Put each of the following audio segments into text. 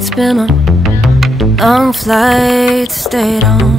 Nights, been a long flight, stayed on.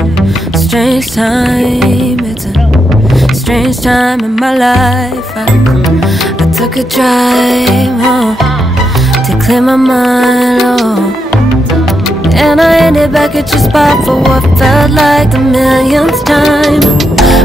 Strange time, it's a strange time in my life. I, I took a drive home to clear my mind. Oh. And I ended back at your spot for what felt like the millionth time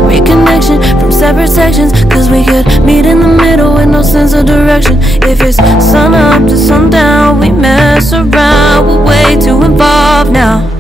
Reconnection from separate sections We could meet in the middle with no sense of direction. If it's sun up to sundown, we mess around. We're way too involved now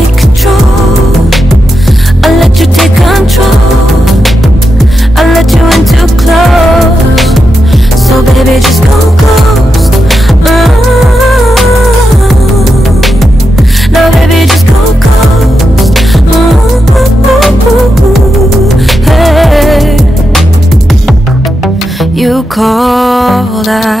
Called, I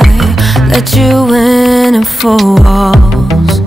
let you in and four walls.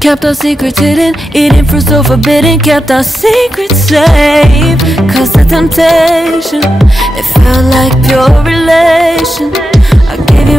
Kept our secrets hidden, eating fruit so forbidden. Kept our secrets safe Cause the temptation, it felt like pure relation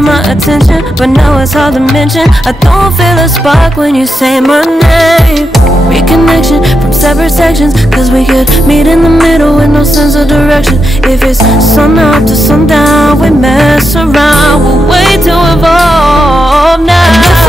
my attention, but now it's hard to mention. I don't feel a spark when you say my name. Reconnection from separate sections Cause we could meet in the middle with no sense of direction. If it's sun up to sundown, we mess around. We're way too involved now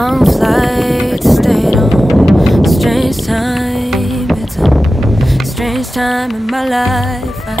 long flights, stayed on. Strange time, it's a strange time in my life. I,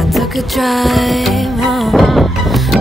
I took a drive home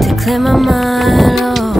to clear my mind. Oh.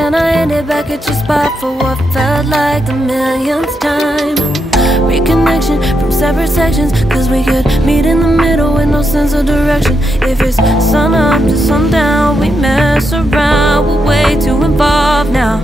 And I ended back at your spot for what felt like the millionth time. Reconnection from separate sections, cause we could meet in the middle with no sense of direction. If it's sun up to sundown, we mess around, we're way too involved now.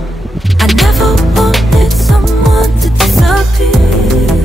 I never wanted someone to disappear,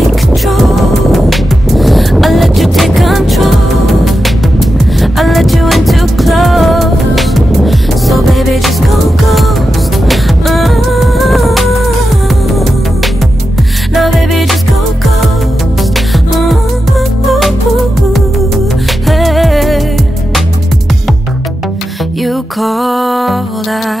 You called, I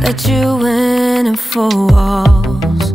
let you in and four walls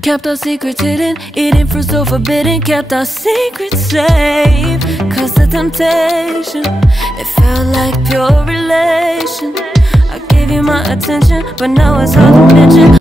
Kept our secrets hidden, eating fruit so forbidden. Kept our secrets safe. Cause the temptation, it felt like pure relation. I gave you my attention, but now it's hard to mention.